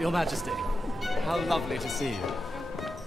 Your Majesty. How lovely to see you.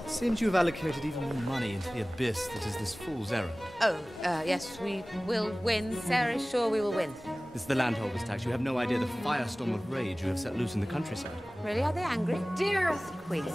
Seems you have allocated even more money into the abyss that is this fool's errand. Oh, uh, yes, we will win. Sarah is sure we will win. It's the landholders' tax. You have no idea the firestorm of rage you have set loose in the countryside. Really? Are they angry? Dearest Queen,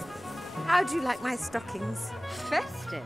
how do you like my stockings? Festive.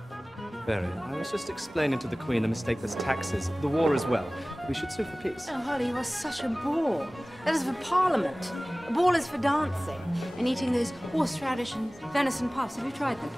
Very. I was just explaining to the Queen the mistake that's taxes, the war as well. We should sue for peace. Oh, Harley, you are such a bore. That is for Parliament. A ball is for dancing and eating those horseradish and venison puffs. Have you tried them?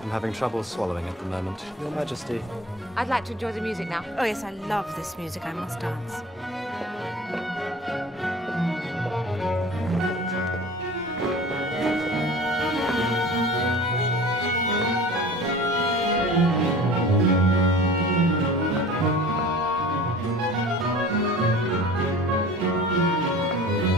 I'm having trouble swallowing at the moment. Your Majesty. I'd like to enjoy the music now. Oh, yes, I love this music. I must dance.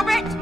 Stop it!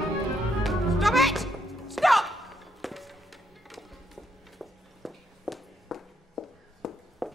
Stop it! Stop!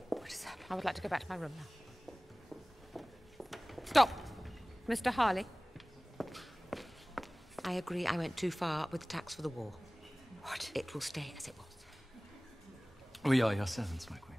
What is that? I would like to go back to my room now. Stop! Mr. Harley. I agree I went too far with the tax for the war. What? It will stay as it was. We are your servants, my Queen.